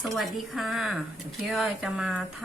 สวัสดีค่ะพี่อ้อยจะมาท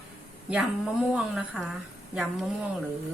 ำยำมะม่วงนะคะยำมะม่วงหรือ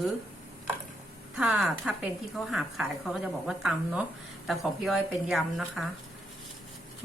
ถ้าถ้าเป็นที่เขาหาบขายเขาก็จะบอกว่าตำเนาะแต่ของพี่อ้อยเป็นยำนะคะ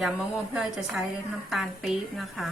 ยำมะม่วงพี่อ้อยจะใช้น้ำตาลปี๊บนะคะ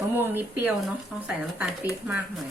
มะม่วงนี้เปรี้ยวเนาะต้องใส่น้ำตาลปี๊บมากหน่อย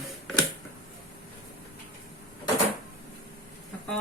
แล้วก็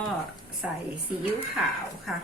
ใส่ซีอิ๊วขาวค่ะ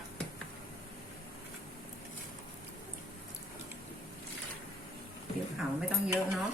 ซีอิ๊วขาวไม่ต้องเยอะเนาะ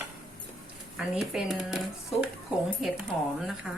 อันนี้เป็นซุปผงเห็ดหอมนะคะ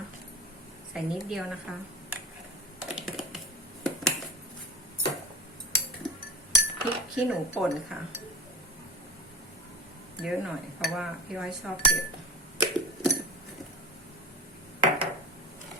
ใส่นิดเดียวนะคะ พริกขี้หนูป่นค่ะ เยอะหน่อยเพราะว่าพี่อ้อยชอบเผ็ด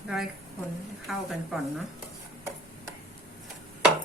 ด้อยคนเข้ากันก่อนเนาะ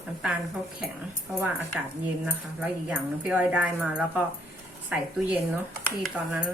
น้ำตาลเขาแข็ง เพราะว่าอากาศเย็นนะคะ แล้วอีกอย่างหนึงพี่อ้อยได้มา แล้วก็ ใส่ตู้เย็นเนาะที่ตอนนั้น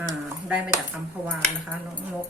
อ่าได้มาจากอัมพวานะคะน้องนก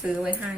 ซื้อไว้ให้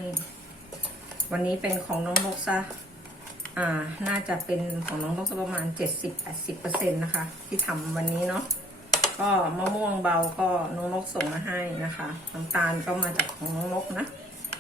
วันนี้เป็นของน้องนกซะอ่า น่าจะเป็นของน้องนกสักประมาณ 70-80%นะคะ ที่ทำวันนี้เนาะก็มะม่วงเบาก็น้องนกส่งมาให้นะคะน้ำตาลก็มาจากของน้องนกนะ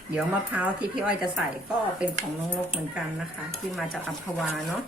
เดี๋ยวมะพร้าวที่พี่อ้อยจะใส่ก็เป็นของน้องนกเหมือนกันนะคะ ที่มาจากอัมพวาเนาะ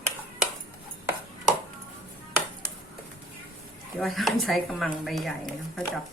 พี่อ้อยต้องใช้กำลังใบใหญ่นะเพราะจับ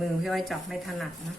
มือพี่อ้อยจับไม่ถนัดนะ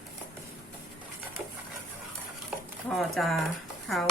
ก็จะเคล้า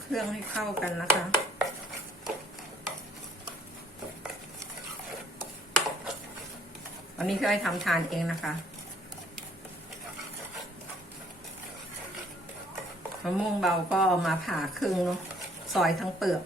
เครื่องให้เข้ากันนะคะวันนี้พี่อ้อยทำทานเองนะคะมะม่วงเบาก็มาผ่าครึ่งเนาะซอยทั้งเปลือก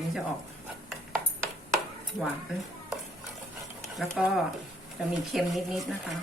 นี้จะออกหวาน แล้วก็จะมีเค็มนิดๆนะคะ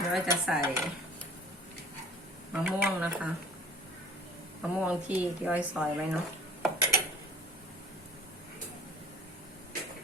แล้วจะใส่มะม่วงนะคะมะม่วงที่ที่อ้อยซอยไว้เนาะ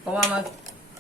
เพราะว่ามา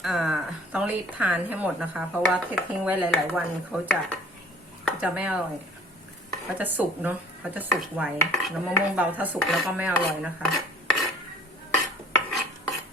อ่าต้องรีบทานให้หมดนะคะ เพราะว่าทิ้งไว้หลาย ๆ วันเขาจะเขาจะไม่อร่อย เขาจะสุกเนาะเขาจะสุกไวแล้วมะม่วงเบาถ้าสุกแล้วก็ไม่อร่อยนะคะ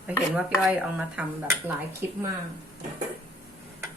จะเห็นว่าพี่อ้อยเอามาทำแบบหลายคลิปมาก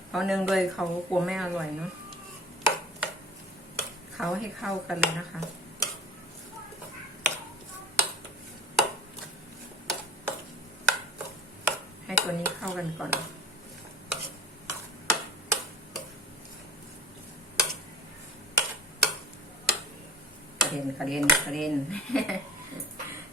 เพราะเนื่องด้วยเขากลัวไม่อร่อยเนาะเขาให้เข้ากันเลยนะคะให้ตัวนี้เข้ากันก่อน กระเด็นกระเด็นกระเด็น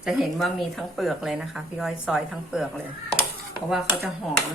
จะเห็นว่ามีทั้งเปลือกเลยนะคะ พี่อ้อยซอยทั้งเปลือกเลย เพราะว่าเขาจะหอม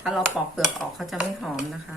ถ้าเราปอกเปลือกออกเขาจะไม่หอมนะคะ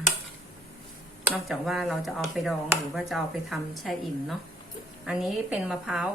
นอกจากว่าเราจะเอาไปดองหรือว่าจะเอาไปทำแช่อิ่มเนาะอันนี้เป็นมะพร้าว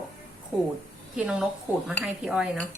ขูดที่น้องนกขูดมาให้พี่อ้อยเนาะ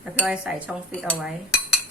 แล้วพี่อ้อยใส่ช่องฟิตเอาไว้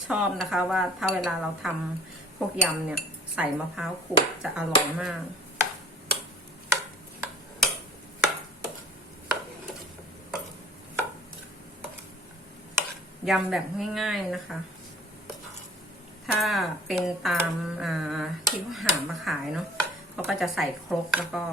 ชอบนะคะว่าถ้าเวลาเราทำพวกยำเนี่ย ใส่มะพร้าวขูดจะอร่อยมาก ยำแบบง่ายๆนะคะ ถ้าเป็นตามาที่เขาหามาขายเนาะเขาก็จะใส่ครกแล้วก็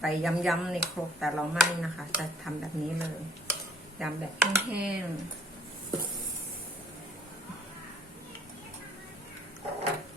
ไปย้ำๆในครกแต่เราไม่นะคะ จะทำแบบนี้เลยยำแบบแห้งๆ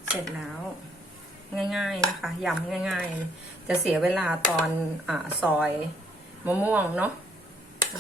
เสร็จแล้ว ง่ายๆนะคะยำง่ายๆ จะเสียเวลาตอนอ่าซอยมะม่วงเนาะ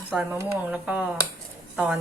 ซอยมะม่วงแล้วก็ตอน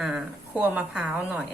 อ่าคั่วมะพร้าวหน่อย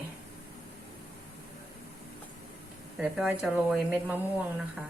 เดี๋ยวพี่อ้อยจะโรยเม็ดมะม่วงนะคะ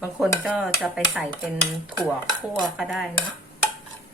บางคนก็จะไปใส่เป็นถั่วคั่วก็ได้นะ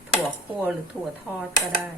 ถั่วคั่วหรือถั่วทอดก็ได้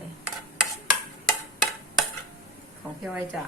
ของพี่อ้อยจะ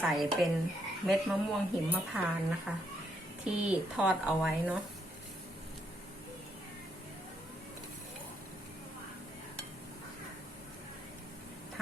ใส่เป็นเม็ดมะม่วงหิมมะพร้านนะคะ ที่ทอดเอาไว้เนาะ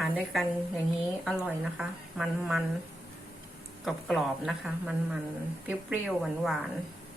านด้วยกันอย่างนี้อร่อยนะคะ มันมันกรอบๆนะคะ มันมันเปรี้ยวๆหวาน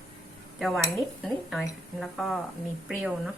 ๆจะหวานนิดนิดหน่อย แล้วก็มีเปรี้ยวเนาะ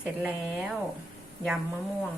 เสร็จแล้วยำมะม่วง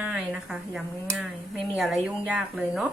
ง่าย ๆนะคะยำง่าย ๆ ไม่มีอะไรยุ่งยากเลยเนาะ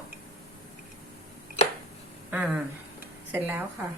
อ่า เสร็จแล้วค่ะ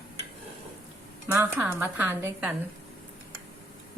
มาค่ะมาทานด้วยกัน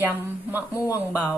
ยำมะม่วงเบา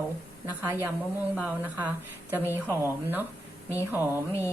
นะคะยำมะม่วงเบานะคะ จะมีหอมเนาะมีหอมมี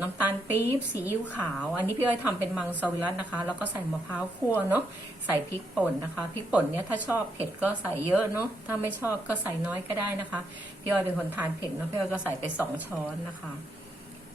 น้ำตาลปี๊บซีอิ๊วขาว อันนี้พี่อ้อยทำเป็นมังสวิรัตนะคะ แล้วก็ใส่มะพร้าวคั่วเนาะใส่พริกป่นนะคะพริกป่นเนี่ยถ้าชอบเผ็ดก็ใส่เยอะเนาะถ้าไม่ชอบก็ใส่น้อยก็ได้นะคะ พี่อ้อยเป็นคนทานเผ็ดเนาะพี่อ้อยก็ใส่ไปสองช้อนนะคะ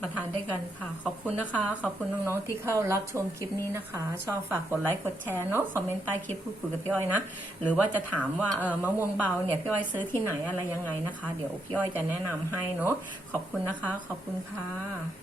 มาทานด้วยกันค่ะ ขอบคุณนะคะ ขอบคุณน้องๆที่เข้ารับชมคลิปนี้นะคะ ชอบฝากกดไลค์กดแชร์เนาะคอมเมนต์ใต้คลิปพูดคุยกับพี่อ้อยนะ หรือว่าจะถามว่าเออมะม่วงเบาเนี่ยพี่อ้อยซื้อที่ไหนอะไรยังไงนะคะ เดี๋ยวพี่อ้อยจะแนะนำให้เนาะขอบคุณนะคะ ขอบคุณค่ะ